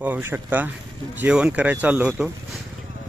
पाहू शकता जेवण करायला चाललो होतो.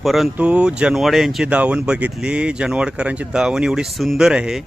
परंतु जनवाड यांची दावण बघितली. जनवाडकरांची दावण एवढी सुंदर आहे.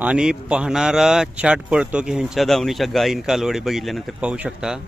आणि पाहणारा चाट पडतो की ह्यांच्या दावणीच्या गायीन कालवडी बघितल्यानंतर पाहू शकता.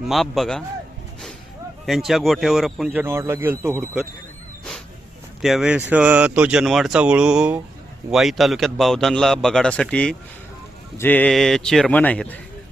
माप बघा. यांच्या गोठ्यावर आपण जनवाडला गेलतो हुडकत. त्यावेळेस तो जनवाडचा वळू वाई तालुक्यात बावदानला बगाडासाठी जे चेअरमन आहेत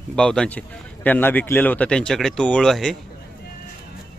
बावदानचे त्यांना विकलेलं होतं. त्यांच्याकडे तो ओळ आहे.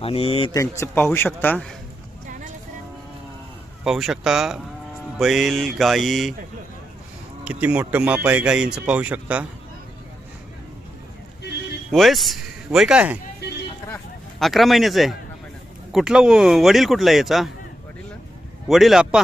आणि त्यांचं पाहू शकता पाहू शकता बैल गाई किती मोठं माप आहे गायींचं पाहू शकता. वयस वय काय आहे? अकरा महिन्याचं आहे. कुठला वडील कुठला आहे याचा? वडील आप्पा?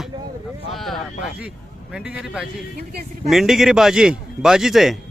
मेंढीगिरी बाजी बाजीच आहे.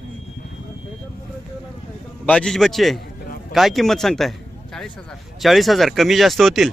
बाजीची बच्ची काय किंमत सांगताय? चाळीस हजार चाळीस हजार कमी जास्त होतील.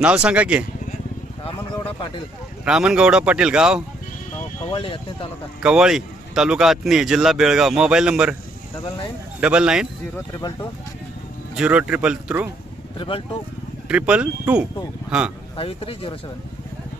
नाव सांगा की. रामनगौडा पाटील. रामन गौडा पाटील गाव? कवळी तालुका. कवाळी तालुका जिल्हा Belgaum. Mobile number? Double nine. Double nine? Zero triple two. Zero triple three? Triple two. Triple two? Two. हां. Five three zero seven.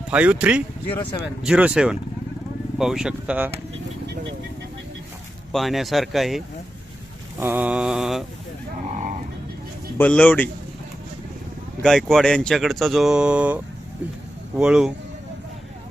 Five three? Zero seven. Zero seven. पाहू शकता. पाहण्यासारखं आहे. बल्लवडी गायकवाड यांच्याकडचा जो वळू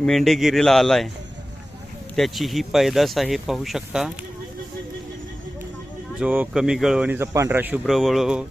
मेंढेगिरीला आला आहे त्याची ही पैदास आहे पाहू शकता. जो कमी गळवणीचा पांढरा शुभ्र वळू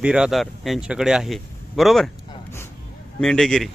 बिरादार यांच्याकडे आहे. बरोबर? मेंढेगिरी.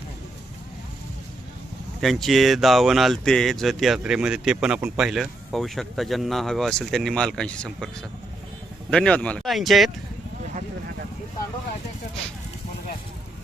त्यांचे दावण आलते जत यात्रेमध्ये ते पण आपण पाहिलं. पाहू शकता ज्यांना हवं असेल त्यांनी मालकांशी संपर्क साध. धन्यवाद मला यांचे आहेत?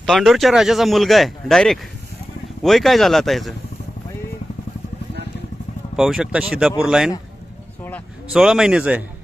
तांडोरच्या राजाचा मुलगा आहे डायरेक्ट वय काय झालं आता ह्याचं? पाहू शकता सिद्धापूर लाईन सोळा सोळा महिन्याचं आहे.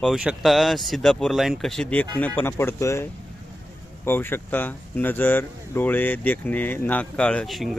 पाहू शकता सिद्धापूर लाईन कशी देखणेपणा पडतोय. पाहू शकता नजर डोळे देखणे नाक काळ शिंग.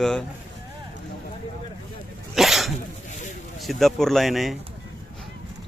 सिद्धापूर लाईन आहे.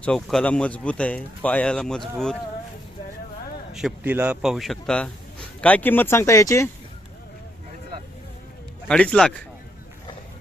चौकाला मजबूत आहे. पायाला मजबूत. शेपटीला पाहू शकता. काय किंमत सांगता याची? अडीच लाख.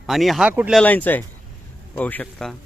आणि हा कुठल्या लाईनचा आहे? पाहू शकता.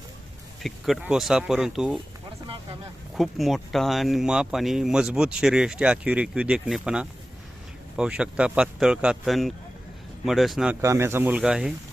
फिक्कट कोसा परंतु खूप मोठा आणि माप आणि मजबूत शरीरष्टी आखीव रेखीव देखणेपणा. पाहू शकता पातळ कातन मडसना काम्याचा मुलगा आहे.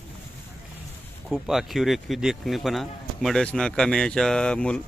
खूप आखीव रेखीव देखणेपणा. मडसना काम्याच्या मूल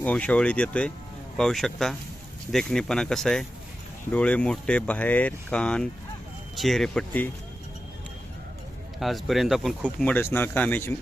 वंशावळीत येतोय. पाहू शकता देखणेपणा कसा आहे. डोळे मोठे बाहेर कान चेहरेपट्टी. आजपर्यंत आपण खूप मडसनाळ काम्याची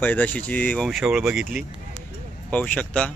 पैदाशीची वंशावळ बघितली. पाहू शकता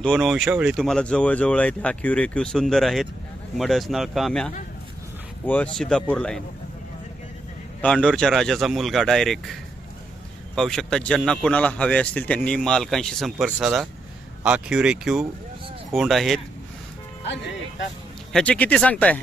दोन वंशावळी तुम्हाला जवळजवळ आहेत आखीव रेखीव सुंदर आहेत. मडसनाळ काम्या व सिद्धापूर लाईन तांडोरच्या राजाचा मुलगा डायरेक्ट पाहू शकता ज्यांना कोणाला हवे असतील त्यांनी मालकांशी संपर्क साधा. आखीव रेखीव होंड आहेत. ह्याचे किती सांगताय?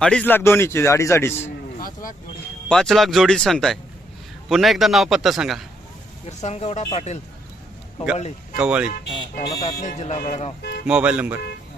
अडीच लाख दोन्हीचे अडीच अडीच. पाच लाख जोडी पाच लाख जोडीच सांगताय. पुन्हा एकदा नाव पत्ता सांगा. किरसनगौडा पाटील कवळी जिल्हा Belgaum. Mobile number.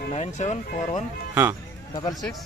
Nine seven four one हां. Double six.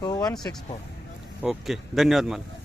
Two one six four. Okay धन्यवाद मला.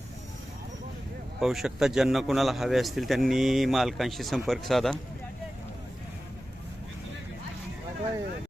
पाहू शकता ज्यांना कोणाला हवे असतील त्यांनी मालकांशी संपर्क साधा.